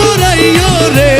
মোরাইও রে।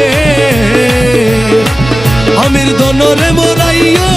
আমির দনরে মোরাইও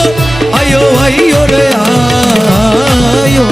আয়ো আইও রে আয়ো।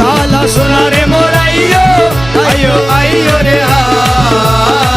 কালা সোনারে মোরাইও আইও আইও রে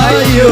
আইও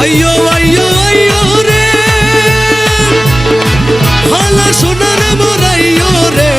আইয়ো আইয়ো আইয়ো রে। হালা সোনারে মোরাইও রে।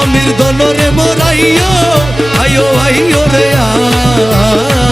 আমির দনরে মোরাইও আইয়ো আইয়ো রে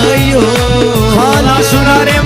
আইয়ো কালা সোনারে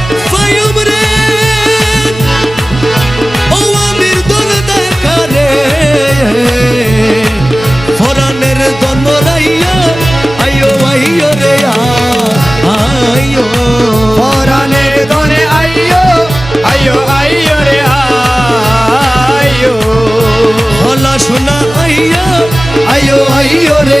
আয়ো আইয়ো রে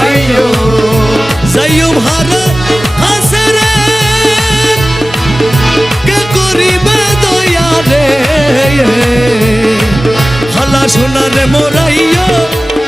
আইয়ো যাইও ভারা হাসরে কে করিবে দয়া রে? হলা শোনা রে মোরাইয়ো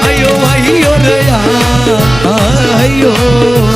আয়ো আইয়ো রে, আয়ো। আইয়ো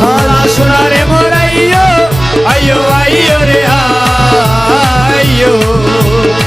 কালা সোনারে মোরাইও আইও আইও রে আইও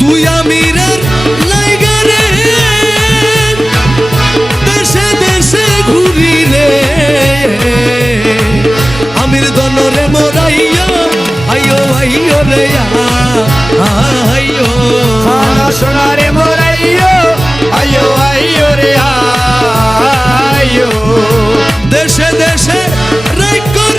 তুই আমিরের আমির মোর মোরাইয়া আইয়ো আইয়ো রে আইয়ো কালা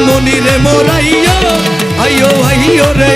মনি রে মোরাইয়া আইয়ো আইয়ো রে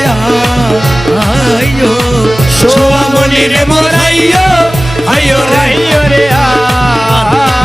আইয়ো শুয়া মনি রে মোরাইয়া আইয়ো রে আইও রে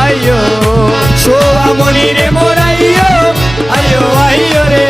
আইও সোয়ামনি রে মোরাইও আইও আইও রে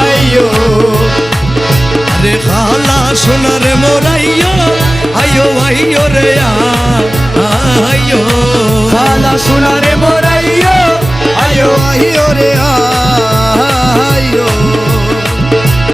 আইও রে খালা সোনা রে মোরাইয়া আইয়ো আইয়ো রে আইয়ো খালা মোরাইও আইও আইও রে আইও